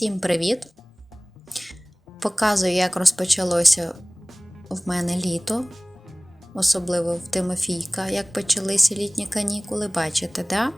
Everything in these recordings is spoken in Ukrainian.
Всім привіт! Показую, як розпочалося в мене літо, особливо в Тимофійка, як почалися літні канікули. Бачите, да?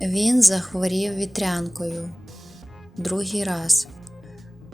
Він захворів вітрянкою другий раз.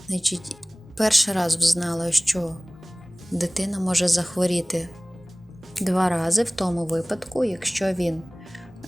Значить, перший раз взнала, що дитина може захворіти два рази в тому випадку, якщо він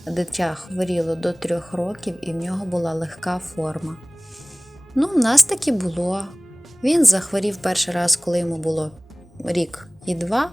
дитя хворіло до трьох років і в нього була легка форма. Ну, в нас так і було. Він захворів перший раз, коли йому було рік і два.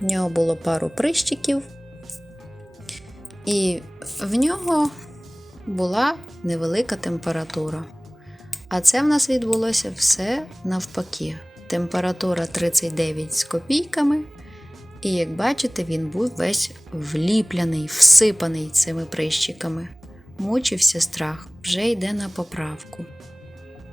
В нього було пару прищиків, і в нього була невелика температура. А це в нас відбулося все навпаки. Температура 39 з копійками. І як бачите, він був весь вліпляний, всипаний цими прищиками. Мучився страх, вже йде на поправку.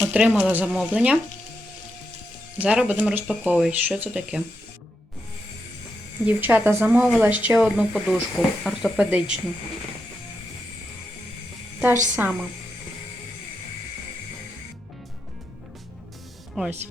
Отримала замовлення. Зараз будемо розпаковувати, що це таке. Дівчата замовила ще одну подушку ортопедичну. Та ж сама. Ось.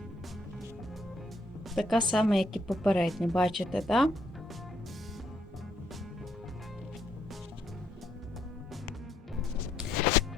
Така сама, як і попередня, бачите, так?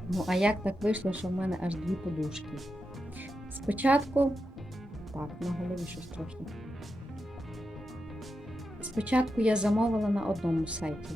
Ну, а як так вийшло, що в мене аж дві подушки? Спочатку. Так, на голові щось трохи. Спочатку я замовила на одному сайті.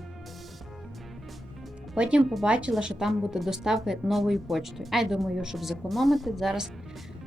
Потім побачила, що там буде доставка новою почтою. А й думаю, щоб зекономити, зараз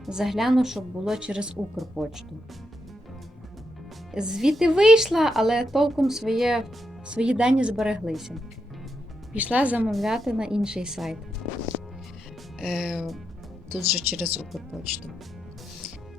загляну, щоб було через Укрпочту. Звідти вийшла, але толком своє, свої дані збереглися. Пішла замовляти на інший сайт. Е, тут же через Укрпочту.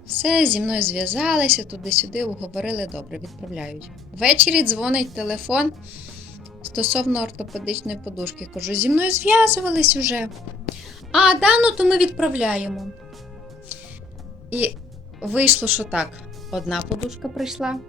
Все, зі мною зв'язалися, туди-сюди, уговорили, добре, відправляють. Ввечері дзвонить телефон стосовно ортопедичної подушки. Кажу, зі мною зв'язувались уже. А, да, ну то ми відправляємо. І вийшло, що так. Одна подушка прийшла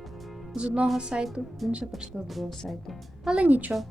з одного сайту, інша прийшла з другого сайту. Але нічого.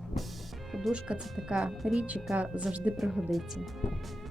Подушка це така річ, яка завжди пригодиться.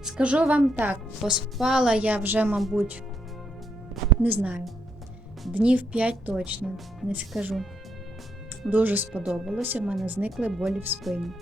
Скажу вам так, поспала я вже, мабуть, не знаю, днів 5 точно, не скажу. Дуже сподобалося, в мене зникли болі в спині.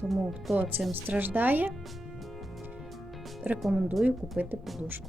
Тому хто цим страждає, рекомендую купити подушку.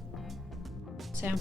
Це.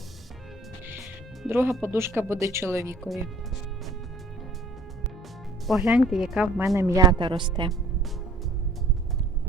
Друга подушка буде чоловікові. Погляньте, яка в мене м'ята росте.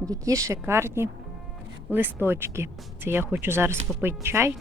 Які шикарні листочки. Це я хочу зараз попити чай.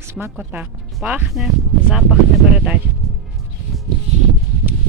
Смакота. Пахне, запах не передать.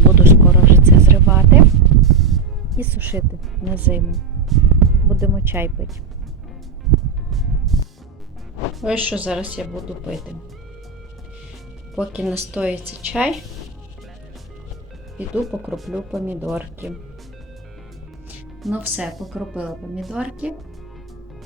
Буду скоро вже це зривати і сушити на зиму. Будемо чай пити. Ось що зараз я буду пити. Поки настоїться чай, піду покроплю помідорки. Ну все, покропила помідорки.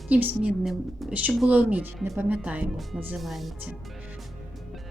Якимсь мідним, щоб було мідь, не пам'ятаю, як називається.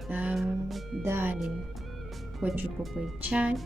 Е, Далі хочу попити чай.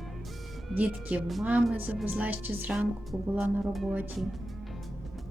Дітки мами завезла ще зранку, побула на роботі.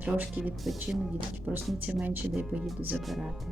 Трошки відпочину, дітки проснуться менше, де поїду забирати.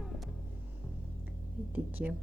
І таке,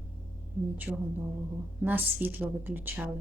нічого нового. Нас світло виключали.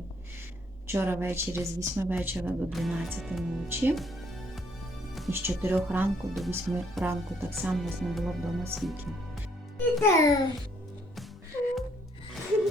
Вчора ввечері з 8 вечора до 12 ночі. І з 4 ранку до 8 ранку так само нас не було вдома світла.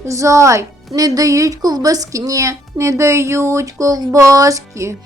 Зай, не дають ковбаски. Ні, не дають ковбаски.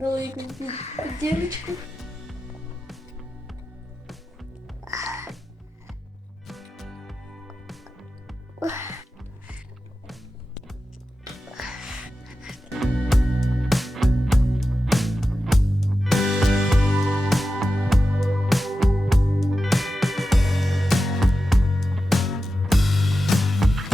Дали дірочку.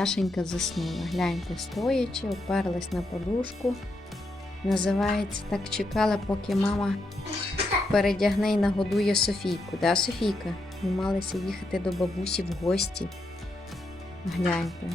Дашенька заснула. Гляньте, стоячи, оперлась на подушку. Називається, так чекала, поки мама передягне і нагодує Софійку. Да, Софійка? Ми малися їхати до бабусі в гості. Гляньте.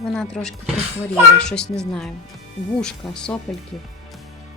Вона трошки прихворіла, щось не знаю. Вушка, сопельків.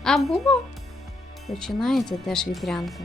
А було. Починається теж вітрянка.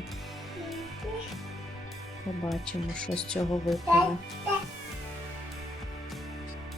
Побачимо, що з цього випало.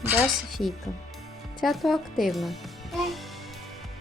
Да, Софійка? Ця то активна,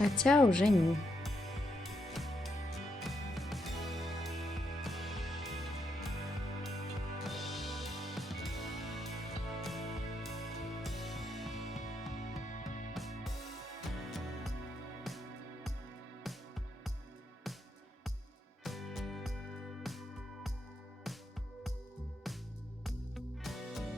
а ця вже ні.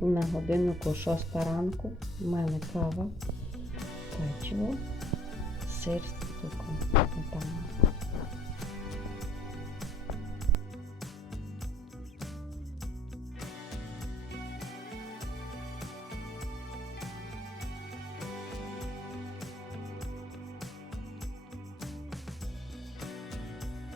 На годиннику 6 ранку в мене кава, печиво, сир з цукром.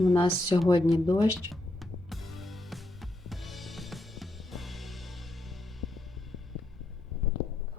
У нас сьогодні дощ.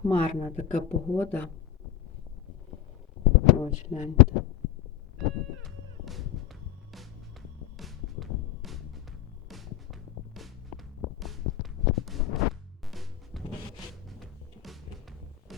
Хмарна така погода. Ось гляньте.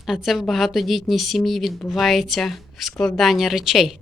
А це в багатодітній сім'ї відбувається складання речей,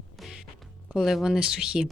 коли вони сухі.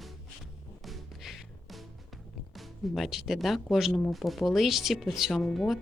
Бачите, да? кожному по поличці, по цьому. От.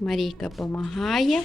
Марійка допомагає.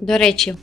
До речі,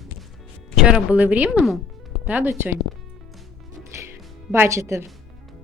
вчора були в Рівному, да, до цього. Бачите,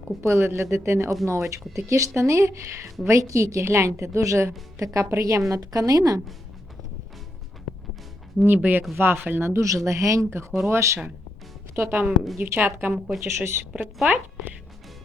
купили для дитини обновочку. Такі штани в Вайкікі, гляньте, дуже така приємна тканина. Ніби як вафельна, дуже легенька, хороша. Хто там дівчаткам хоче щось придбати,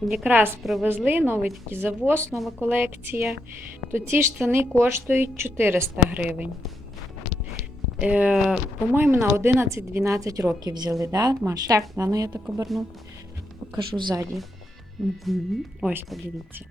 Якраз привезли новий такий завоз, нова колекція. То ці штани коштують 400 гривень. Е, По-моєму, на 11-12 років взяли, да, Маш? Так. А ну я так оберну. Покажу ззаді. Угу. Ось, подивіться.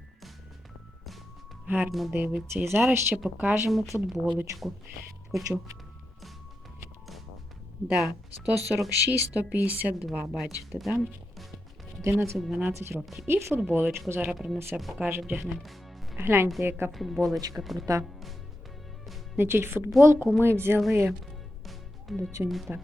Гарно дивиться. І зараз ще покажемо футболочку. Хочу. Да, 146-152, бачите, да? 11-12 років. І футболочку зараз принесе, покаже, вдягне. Гляньте, яка футболочка крута. Значить, футболку ми взяли до цього не так.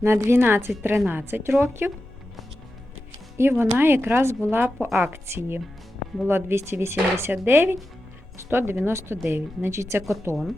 На 12-13 років. І вона якраз була по акції. Була 289, 199. Значить, це котон.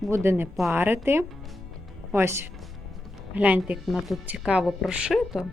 Буде не парити. Ось, гляньте, як вона тут цікаво прошито.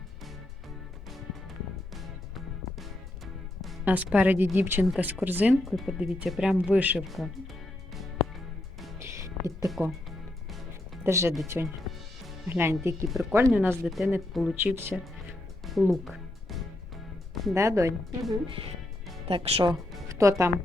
А спереді дівчинка з корзинкою, подивіться, прям вишивка. І тако. Держи до. Гляньте, який прикольний у нас дитини получився лук. Да, донь? Угу. Так що, хто там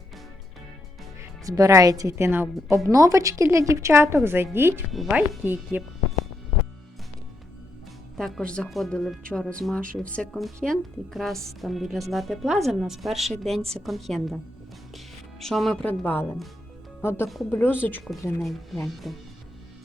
збирається йти на обновочки для дівчаток, зайдіть в Вайкікі. Також заходили вчора з Машою в секонд-хенд. Якраз там біля Злати Плази в нас перший день секонд-хенда. Що ми придбали? Отаку блюзочку для неї, гляньте.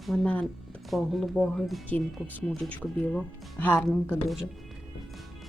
Вона такого голубого відтінку в смужечку білу. Гарненька дуже.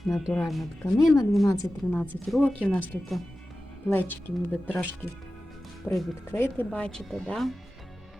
Натуральна тканина, 12-13 років. У нас тут плечики ніби трошки привідкриті, бачите, да?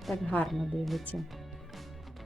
Так гарно дивиться.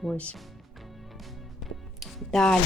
Ось. Далі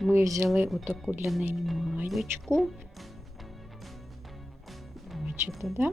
ми взяли отаку для неї маєчку. Бачите, да?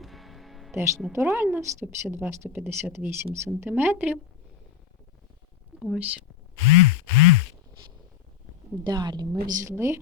Теж натуральна, 152-158 см. Ось. Далі ми взяли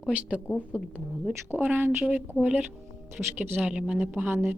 ось таку футболочку, оранжевий колір. Трошки в залі в мене погане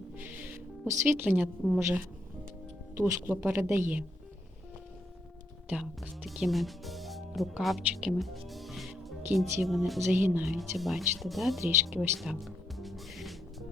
освітлення, може, тускло передає. Так, з такими рукавчиками. В кінці вони загинаються, бачите, да? трішки ось так.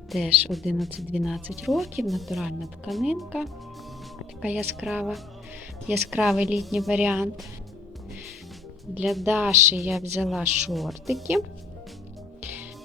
Теж 11-12 років, натуральна тканинка, така яскрава, яскравий літній варіант. Для Даші я взяла шортики.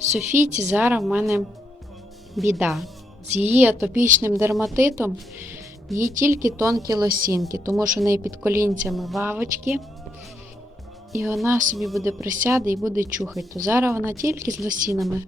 Софійці зараз в мене біда. З її атопічним дерматитом їй тільки тонкі лосінки, тому що в неї під колінцями вавочки. І вона собі буде присяде і буде чухати. То зараз вона тільки з лосінами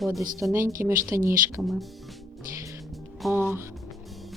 ходить, з тоненькими штанішками. О,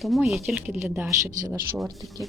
тому я тільки для Даші взяла шортики.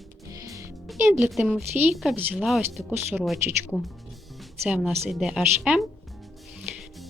І для Тимофійка взяла ось таку сорочечку. Це в нас іде HM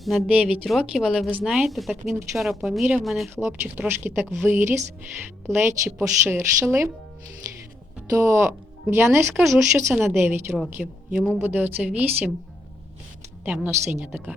на 9 років, але ви знаєте, так він вчора поміряв, в мене хлопчик трошки так виріс, плечі поширшили. То я не скажу, що це на 9 років. Йому буде оце 8, темно-синя така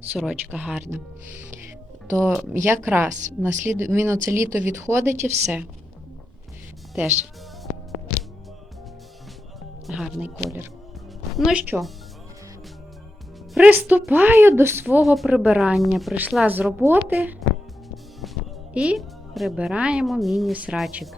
сорочка гарна. То якраз на слід... він оце літо відходить і все. Теж гарний колір. Ну що, приступаю до свого прибирання. Прийшла з роботи і прибираємо міні-срачик.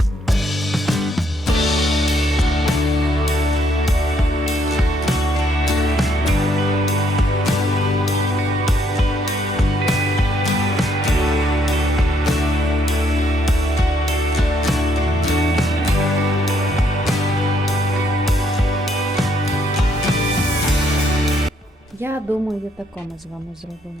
Я думаю, тако ми з вами зробимо.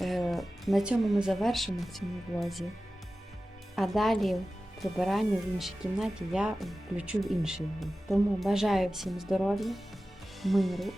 Е, на цьому ми завершимо в цьому влозі. А далі прибирання в іншій кімнаті я включу в інший влог. Тому бажаю всім здоров'я, миру,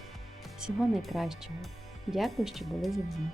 всього найкращого. Дякую, що були зі мною.